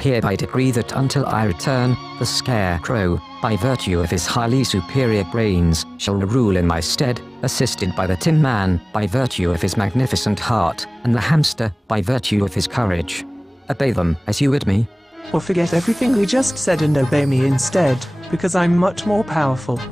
I hereby decree that until I return, the Scarecrow, by virtue of his highly superior brains, shall rule in my stead, assisted by the Tin Man, by virtue of his magnificent heart, and the Hamster, by virtue of his courage. Obey them, as you would me. Or forget everything we just said and obey me instead, because I'm much more powerful.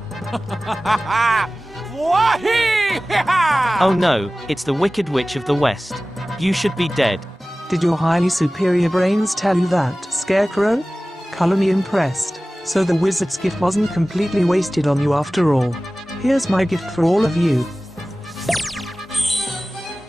Oh no, it's the Wicked Witch of the West. You should be dead. Did your highly superior brains tell you that, Scarecrow? Color me impressed. So the wizard's gift wasn't completely wasted on you after all. Here's my gift for all of you.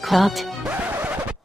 Cut.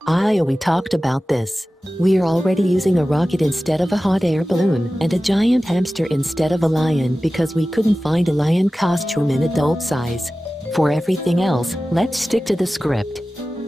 I we talked about this. We're already using a rocket instead of a hot air balloon and a giant hamster instead of a lion because we couldn't find a lion costume in adult size. For everything else, let's stick to the script.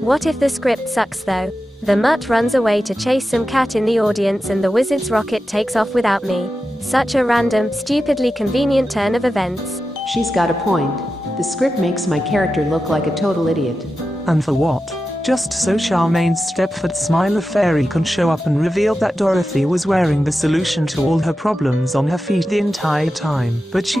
What if the script sucks though? The mutt runs away to chase some cat in the audience and the wizard's rocket takes off without me. Such a random, stupidly convenient turn of events. She's got a point. The script makes my character look like a total idiot. And for what? Just so Charmaine's Stepford Smiler Fairy can show up and reveal that Dorothy was wearing the solution to all her problems on her feet the entire time. But she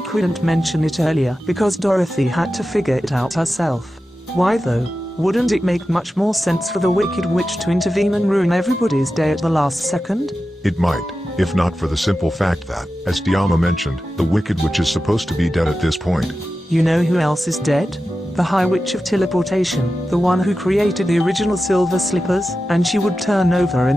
couldn't mention it earlier because Dorothy had to figure it out herself. Why though? Wouldn't it make much more sense for the Wicked Witch to intervene and ruin everybody's day at the last second? It might, if not for the simple fact that, as Tiamo mentioned, the Wicked Witch is supposed to be dead at this point. You know who else is dead? The High Witch of Teleportation, the one who created the original silver slippers, and she would turn over in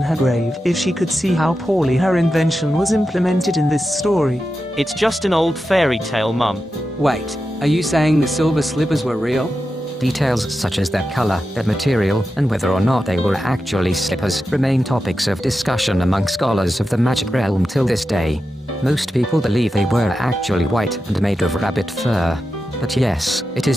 her grave if she could see how poorly her invention was implemented in this story. It's just an old fairy tale, Mum. Wait, are you saying the silver slippers were real? Details such as their color, their material, and whether or not they were actually slippers remain topics of discussion among scholars of the magic realm till this day. Most people believe they were actually white and made of rabbit fur. But yes, it is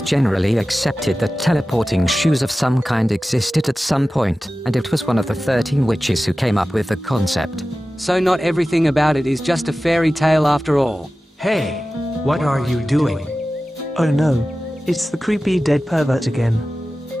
generally accepted that teleporting shoes of some kind existed at some point, and it was one of the 13 witches who came up with the concept. So not everything about it is just a fairy tale after all. Hey, what are you doing? Oh no, it's the creepy dead pervert again.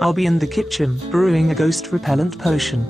I'll be in the kitchen brewing a ghost repellent potion.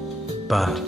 But.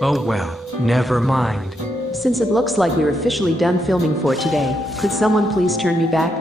Oh well, never mind. Since it looks like we're officially done filming for today, could someone please turn me back?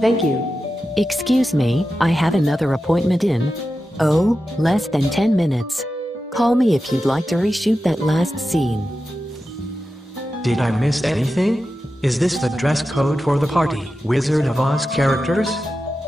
Thank you. Excuse me, I have another appointment in. Oh, less than 10 minutes. Call me if you'd like to reshoot that last scene. Did I miss anything? Is this the dress code for the party, Wizard of Oz characters?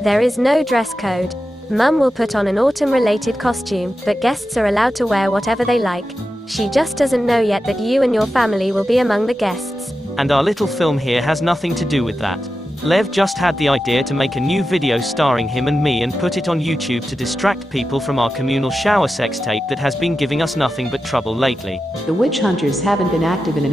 There is no dress code. Mum will put on an autumn related costume, but guests are allowed to wear whatever they like. She just doesn't know yet that you and your family will be among the guests. And our little film here has nothing to do with that. Lev just had the idea to make a new video starring him and me and put it on YouTube to distract people from our communal shower sex tape that has been giving us nothing but trouble lately. The witch hunters haven't been active in an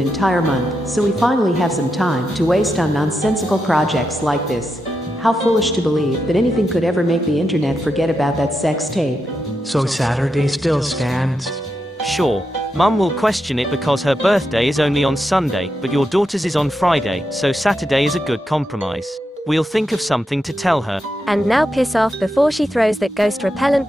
entire month, so we finally have some time to waste on nonsensical projects like this. How foolish to believe that anything could ever make the internet forget about that sex tape. So Saturday still stands? Sure, Mum will question it because her birthday is only on Sunday, but your daughter's is on Friday, so Saturday is a good compromise. We'll think of something to tell her. And now piss off before she throws that ghost repellent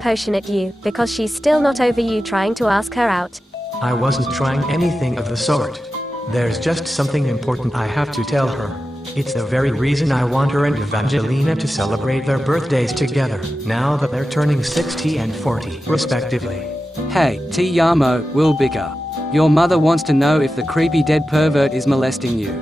potion at you, because she's still not over you trying to ask her out. I wasn't trying anything of the sort. There's just something important I have to tell her. It's the very reason I want her and Evangelina to celebrate their birthdays together, now that they're turning 60 and 40, respectively. Hey, Tiamo, Will Bicker. Your mother wants to know if the creepy dead pervert is molesting you.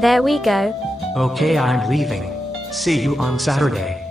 There we go. Okay, I'm leaving. See you on Saturday.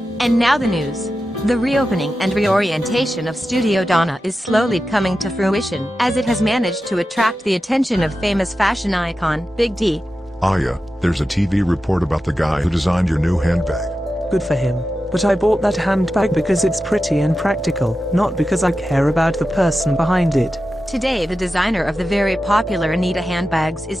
And now the news. The reopening and reorientation of Studio Donna is slowly coming to fruition, as it has managed to attract the attention of famous fashion icon, Big D. Aya, there's a TV report about the guy who designed your new handbag. Good for him. But I bought that handbag because it's pretty and practical, not because I care about the person behind it. Today the designer of the very popular Anita handbags is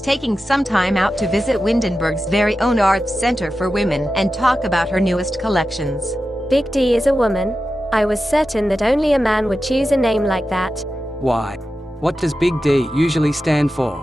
taking some time out to visit Windenburg's very own Arts Center for Women and talk about her newest collections. Big D is a woman. I was certain that only a man would choose a name like that. Why? What does Big D usually stand for?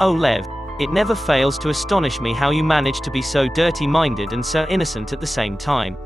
Oh, Lev, it never fails to astonish me how you manage to be so dirty minded and so innocent at the same time.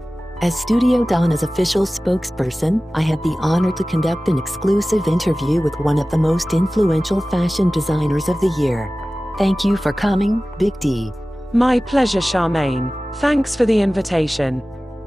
As Studio Donna's official spokesperson, I had the honor to conduct an exclusive interview with one of the most influential fashion designers of the year. Thank you for coming, Big D. My pleasure, Charmaine. Thanks for the invitation.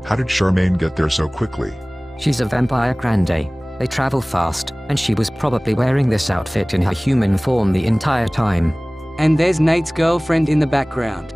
How did Charmaine get there so quickly? She's a vampire grande. They travel fast, and she was probably wearing this outfit in her human form the entire time. And there's Nate's girlfriend in the background.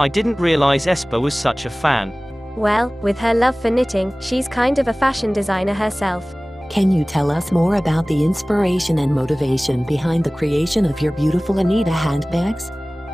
I didn't realize Esper was such a fan. Well, with her love for knitting, she's kind of a fashion designer herself. Can you tell us more about the inspiration and motivation behind the creation of your beautiful Anita handbags?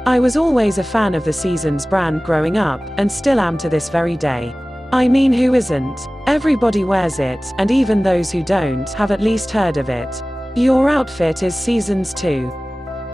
I was always a fan of the Seasons brand growing up, and still am to this very day. I mean, who isn't? Everybody wears it, and even those who don't have at least heard of it. Your outfit is Seasons too.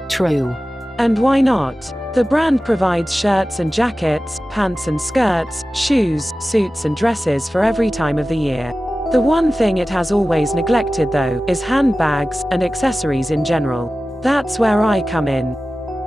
True. And why not? The brand provides shirts and jackets, pants and skirts, shoes, suits and dresses for every time of the year. The one thing it has always neglected though is handbags and accessories in general. That's where I come in.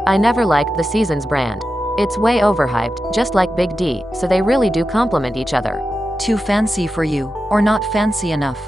I never liked the Seasons brand. It's way overhyped, just like Big D, so they really do complement each other. Too fancy for you, or not fancy enough.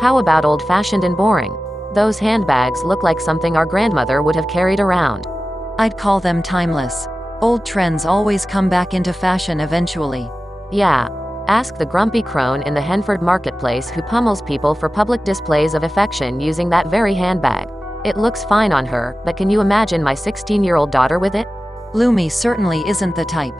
How about old fashioned and boring? Those handbags look like something our grandmother would have carried around. I'd call them timeless. Old trends always come back into fashion eventually. Yeah. Ask the grumpy crone in the Henford marketplace who pummels people for public displays of affection using that very handbag. It looks fine on her, but can you imagine my 16 year old daughter with it? Lumi certainly isn't the type.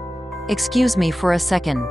Excuse me for a second.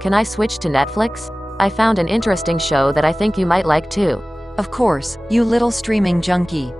Can I switch to Netflix? I found an interesting show that I think you might like too. Of course, you little streaming junkie.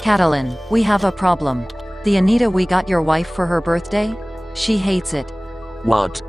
Catalin, we have a problem. The Anita we got your wife for her birthday? She hates it. What?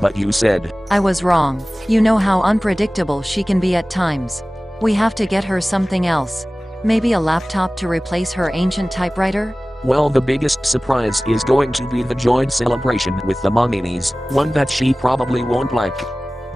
But you said. I was wrong. You know how unpredictable she can be at times. We have to get her something else. Maybe a laptop to replace her ancient typewriter? Well, the biggest surprise is going to be the joint celebration with the Mamminis, one that she probably won't like.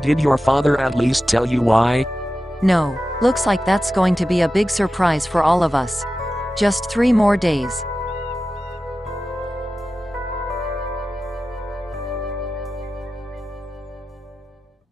Did your father at least tell you why? No, looks like that's going to be a big surprise for all of us. Just three more days.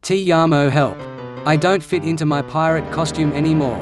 Tiamo help. I don't fit into my pirate costume anymore.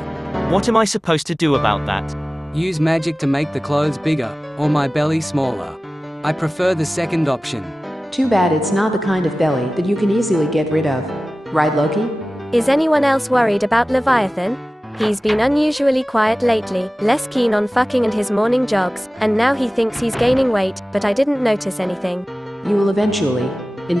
What am I supposed to do about that? Use magic to make the clothes bigger, or my belly smaller. I prefer the second option. Too bad it's not the kind of belly that you can easily get rid of. Right, Loki? Is anyone else worried about Leviathan? He's been unusually quiet lately, less keen on fucking and his morning jogs, and now he thinks he's gaining weight, but I didn't notice anything. You will eventually. In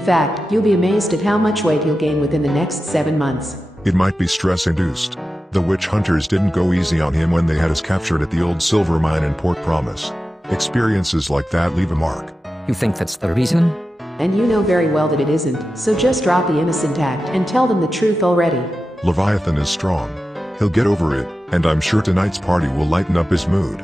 fact, you'll be amazed at how much weight he'll gain within the next seven months. It might be stress induced. The witch hunters didn't go easy on him when they had us captured at the old silver mine in Port Promise. Experiences like that leave a mark. You think that's the reason? And you know very well that it isn't, so just drop the innocent act and tell them the truth already. Leviathan is strong. He'll get over it, and I'm sure tonight's party will lighten up his mood.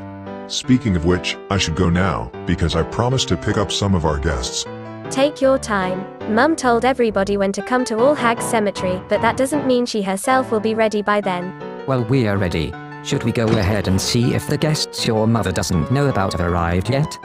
Speaking of which, I should go now, because I promised to pick up some of our guests. Take your time. Mum told everybody when to come to All Hags Cemetery, but that doesn't mean she herself will be ready by then. Well, we are ready. Should we go ahead and see if the guests your mother doesn't know about have arrived yet?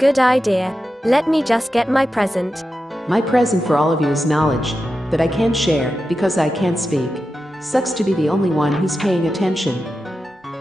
Good idea. Let me just get my present. My present for all of you is knowledge that I can't share because I can't speak. Sucks to be the only one who's paying attention.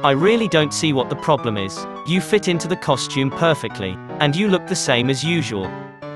I really don't see what the problem is. You fit into the costume perfectly, and you look the same as usual.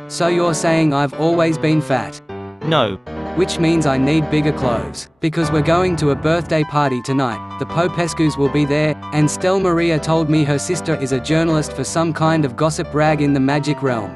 So you're saying I've always been fat? No. Which means I need bigger clothes. Because we're going to a birthday party tonight, the Popescus will be there, and Stelmaria told me her sister is a journalist for some kind of gossip rag in the magic realm.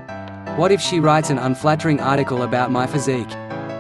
What if she writes an unflattering article about my physique?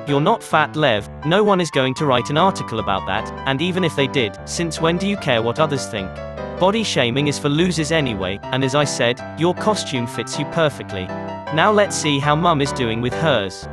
You're not fat, Lev. No one is going to write an article about that, and even if they did, since when do you care what others think? Body shaming is for losers anyway, and as I said, your costume fits you perfectly. Now let's see how Mum is doing with hers.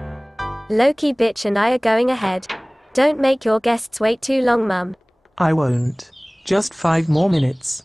Loki bitch and I are going ahead. Don't make your guests wait too long, Mum. I won't. Just five more minutes.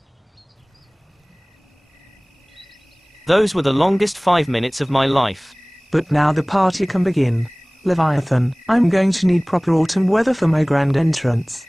Those were the longest five minutes of my life. But now the party can begin. Leviathan, I'm going to need proper autumn weather for my grand entrance.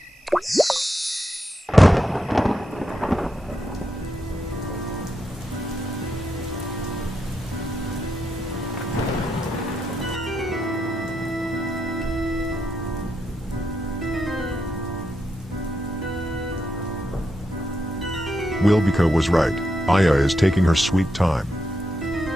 Wilbica was right. Aya is taking her sweet time.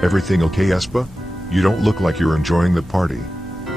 Everything okay, Esper? You don't look like you're enjoying the party.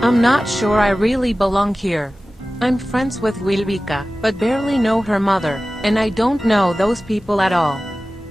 I'm not sure I really belong here. I'm friends with Wilbica, but barely know her mother, and I don't know those people at all.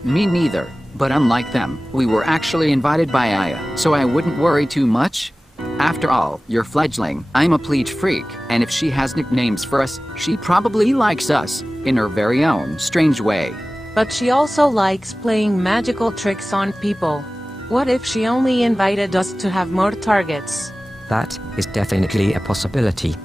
Me neither, but unlike them, we were actually invited by Aya, so I wouldn't worry too much. After all, you're fledgling, I'm a pleach freak, and if she has nicknames for us, she probably likes us, in her very own strange way. But she also likes playing magical tricks on people. What if she only invited us to have more targets? That is definitely a possibility.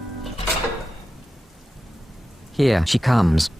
Here she comes.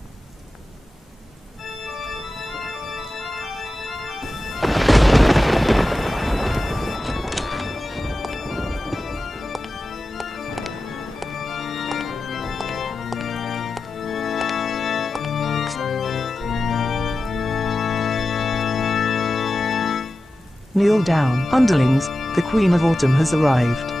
Kneel down, underlings, the Queen of Autumn has arrived.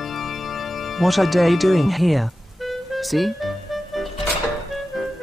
What are they doing here? See?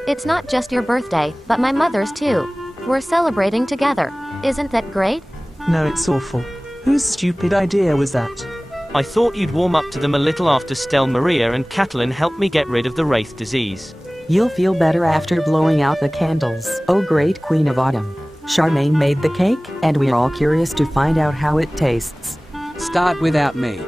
It's not just your birthday, but my mother's too. We're celebrating together. Isn't that great? No, it's awful. Whose stupid idea was that? I thought you'd warm up to them a little after Stelmaria and Catalin helped me get rid of the Wraith disease. You'll feel better after blowing out the candles, oh great Queen of Autumn. Charmaine made the cake, and we're all curious to find out how it tastes. Start without me.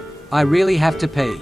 I really have to pee.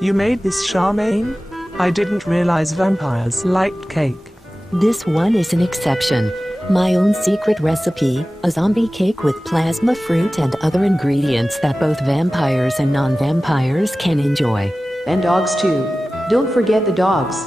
You made this, Charmaine? I didn't realize vampires liked cake. This one is an exception. My own secret recipe, a zombie cake with plasma fruit and other ingredients that both vampires and non-vampires can enjoy. And dogs too. Don't forget the dogs.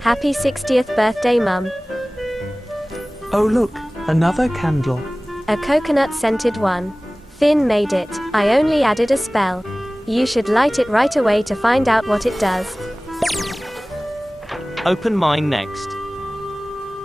Happy 60th birthday, Mum. Oh look, another candle. A coconut scented one. Finn made it. I only added a spell. You should light it right away to find out what it does. Open mine next.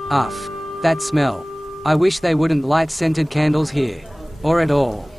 Ah, Uff. That smell. I wish they wouldn't light scented candles here. Or at all.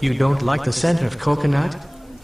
You don't like the scent of coconut?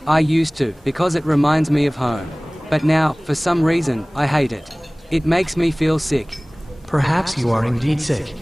I used to, because it reminds me of home. But now, for some reason, I hate it. It makes me feel sick. Perhaps you are indeed sick.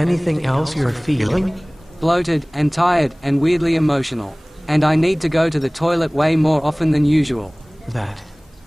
Anything else you're feeling? Bloated, and tired, and weirdly emotional. And I need to go to the toilet way more often than usual. That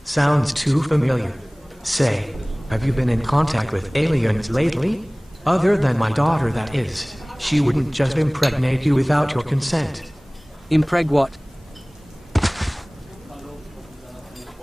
sounds too familiar. Say, have you been in contact with aliens lately? Other than my daughter, that is. She wouldn't just impregnate you without your consent. Impreg what?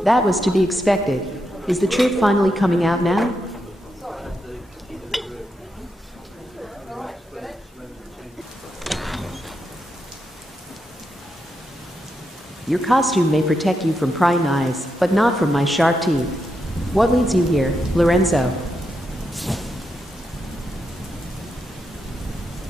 That was to be expected. Is the truth finally coming out now? Your costume may protect you from prying eyes, but not from my sharp teeth. What leads you here, Lorenzo?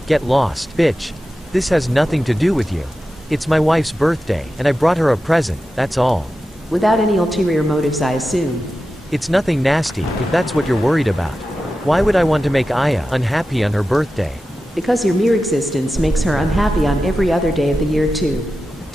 Get lost, bitch. This has nothing to do with you. It's my wife's birthday, and I brought her a present, that's all. Without any ulterior motives, I assume. It's nothing nasty, if that's what you're worried about. Why would I want to make Aya unhappy on her birthday? Because your mere existence makes her unhappy on every other day of the year, too.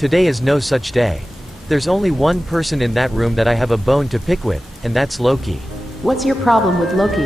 Today is no such day. There's only one person in that room that I have a bone to pick with, and that's Loki. What's your problem with Loki?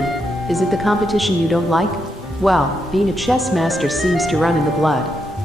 Is it the competition you don't like? Well, being a chess master seems to run in the blood.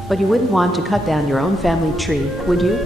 But you wouldn't want to cut down your own family tree, would you?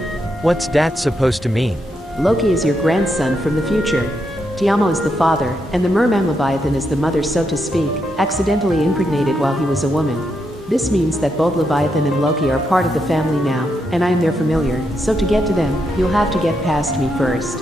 What's that supposed to mean? Loki is your grandson from the future. Tiamo is the father, and the merman Leviathan is the mother, so to speak, accidentally impregnated while he was a woman. This means that both Leviathan and Loki are part of the family now, and I am their familiar, so to get to them, you'll have to get past me first.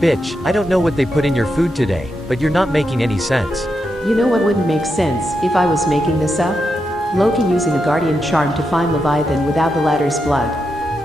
Bitch, I don't know what they put in your food today, but you're not making any sense. You know what wouldn't make sense if I was making this up? Loki using a guardian charm to find Leviathan without the latter's blood.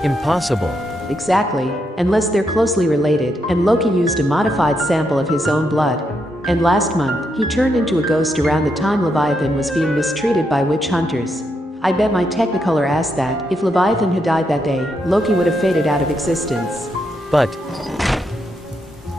Impossible. Exactly, unless they're closely related, and Loki used a modified sample of his own blood. And last month, he turned into a ghost around the time Leviathan was being mistreated by witch hunters. I bet my Technicolor ass that, if Leviathan had died that day, Loki would have faded out of existence. But.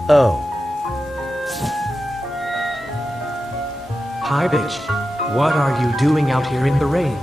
Oh. Hi, bitch. What are you doing out here in the rain?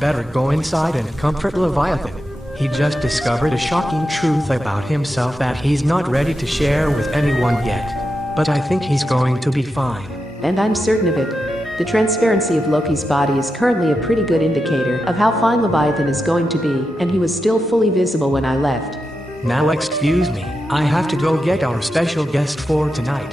Better go inside and comfort Leviathan. He just discovered a shocking truth about himself that he's not ready to share with anyone yet. But I think he's going to be fine. And I'm certain of it. The transparency of Loki's body is currently a pretty good indicator of how fine Leviathan is going to be, and he was still fully visible when I left. Now excuse me, I have to go get our special guest for tonight.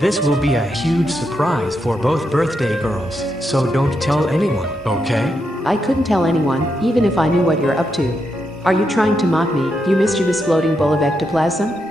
This will be a huge surprise for both birthday girls, so don't tell anyone, okay? I couldn't tell anyone, even if I knew what you're up to. Are you trying to mock me, you mischievous floating bowl of ectoplasm?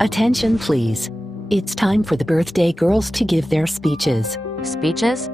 Attention, please. It's time for the birthday girls to give their speeches. Speeches?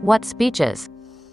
What speeches?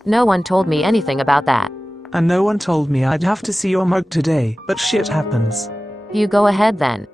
No one told me anything about that. And no one told me I'd have to see your mug today, but shit happens. You go ahead then.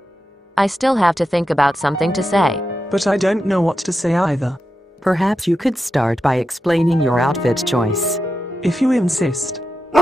I still have to think about something to say. But I don't know what to say either. Perhaps you could start by explaining your outfit choice. If you insist.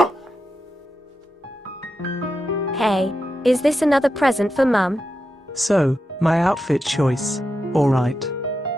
Hey, is this another present for Mum? So, my outfit choice. Alright.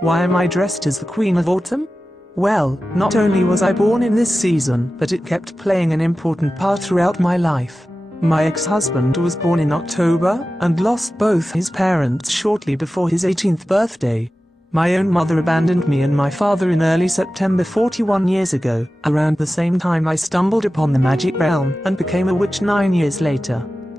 Why am I dressed as the Queen of Autumn? Well, not only was I born in this season, but it kept playing an important part throughout my life. My ex-husband was born in October, and lost both his parents shortly before his 18th birthday. My own mother abandoned me and my father in early September 41 years ago. Around the same time I stumbled upon the magic realm and became a witch nine years later.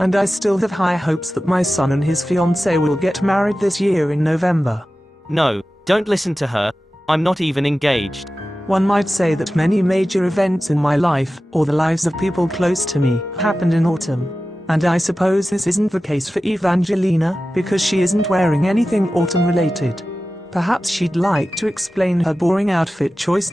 And I still have high hopes that my son and his fiancée will get married this year in November. No, don't listen to her. I'm not even engaged. One might say that many major events in my life, or the lives of people close to me, happened in autumn. And I suppose this isn't the case for Evangelina, because she isn't wearing anything autumn related. Perhaps she'd like to explain her boring outfit choice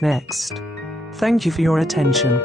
next. Thank you for your attention.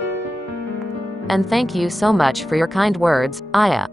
And thank you so much for your kind words, Aya.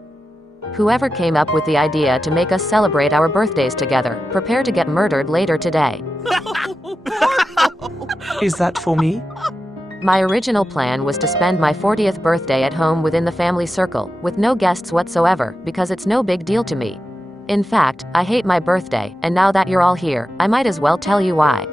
Whoever came up with the idea to make us celebrate our birthdays together, prepare to get murdered later today. Is that for me? My original plan was to spend my 40th birthday at home within the family circle, with no guests whatsoever, because it's no big deal to me. In fact, I hate my birthday, and now that you're all here, I might as well tell you why.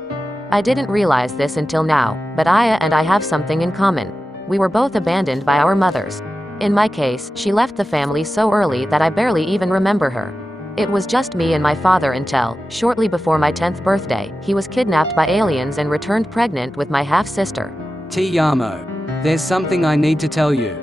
I didn't realize this until now, but Aya and I have something in common. We were both abandoned by our mothers. In my case, she left the family so early that I barely even remember her. It was just me and my father until, shortly before my 10th birthday, he was kidnapped by aliens and returned pregnant with my half sister. Tiamo. There's something I need to tell you.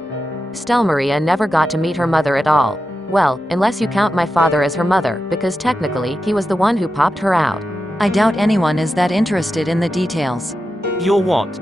Stelmaria never got to meet her mother at all. Well, unless you count my father as her mother, because technically, he was the one who popped her out. I doubt anyone is that interested in the details. You're what?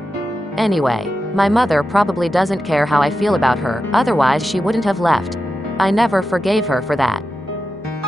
Anyway, my mother probably doesn't care how I feel about her, otherwise, she wouldn't have left. I never forgave her for that.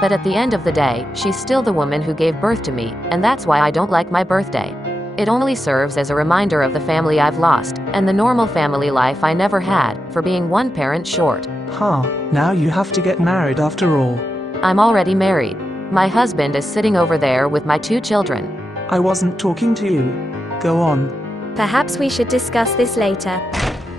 But at the end of the day, she's still the woman who gave birth to me, and that's why I don't like my birthday. It only serves as a reminder of the family I've lost, and the normal family life I never had, for being one parent short. Huh, now you have to get married after all. I'm already married. My husband is sitting over there with my two children. I wasn't talking to you. Go on. Perhaps we should discuss this later.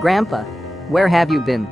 Grandpa, where have you been?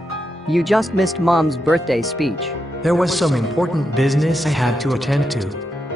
You just missed Mom's birthday speech. There was some important business I had to attend to.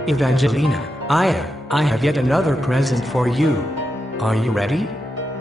Evangelina, Aya, I have yet another present for you. Are you ready?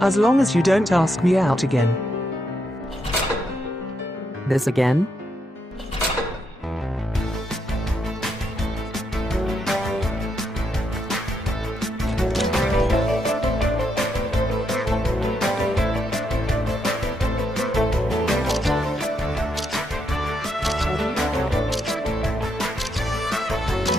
As long as you don't ask me out again. This again?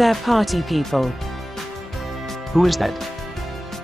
Hi there, party people. Who is that?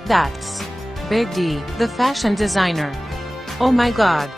That's Big D, the fashion designer. Oh my god.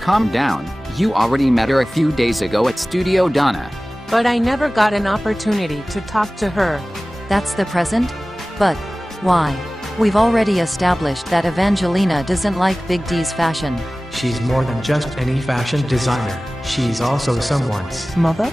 Calm down. You already met her a few days ago at Studio Donna. But I never got an opportunity to talk to her. That's the present? But why? We've already established that Evangelina doesn't like Big D's fashion. She's more than just any fashion designer. She's also someone's mother.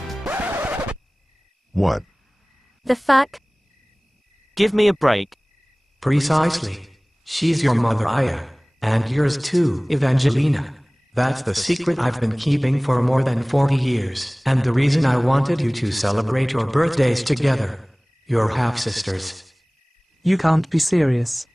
What? The fuck? Give me a break. Precisely. She's your mother, Aya. And yours too, Evangelina. That's the secret I've been keeping for more than 40 years, and the reason I wanted you to celebrate your birthdays together. You're half-sisters. You can't be serious.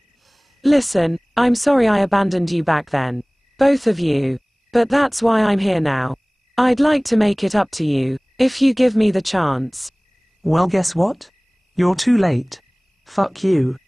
Listen, I'm sorry I abandoned you back then. Both of you. But that's why I'm here now. I'd like to make it up to you, if you give me the chance. Well, guess what? You're too late. Fuck you.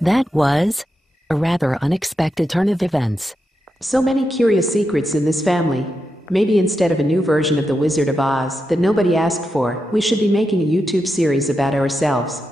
That was a rather unexpected turn of events. So many curious secrets in this family. Maybe instead of a new version of The Wizard of Oz that nobody asked for, we should be making a YouTube series about ourselves.